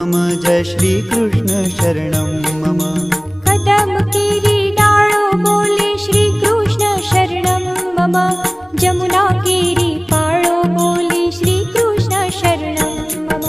મમ જય શ્રી કૃષ્ણ શરણમ મમ કદમ કેરી ડાળો બોલે શ્રી કૃષ્ણ શરણમ મમ જમુના કેરી પાળો બોલે શ્રી કૃષ્ણ શરણમ મમ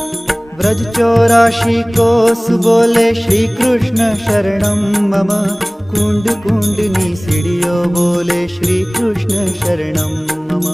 વ્રજ ચોરાશી કોસ બોલે શ્રી કૃષ્ણ શરણમ મમ કુંડ કુંડની સીડીઓ બોલે શ્રી કૃષ્ણ શરણમ મમ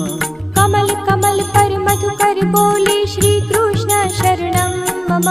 કમલ કમલ પર મધુકર બોલે શ્રી કૃષ્ણ શરણમ મમ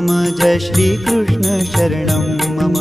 મમ જય શ્રી કૃષ્ણ શરણમ મમ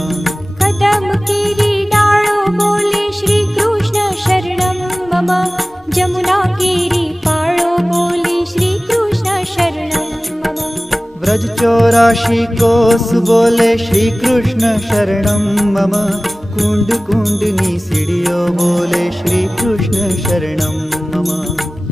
કદમ કેરી ડાળો બોલે શ્રી કૃષ્ણ શરણમ મમ જમુના કેરી પાળો બોલે શ્રી કૃષ્ણ શરણમ વ્રજ ચોરાશી કોસ બોલે શ્રી કૃષ્ણ શરણમ મમ कुण्ड कुण्डनी सिडियो बोले श्रीकृष्ण शरणं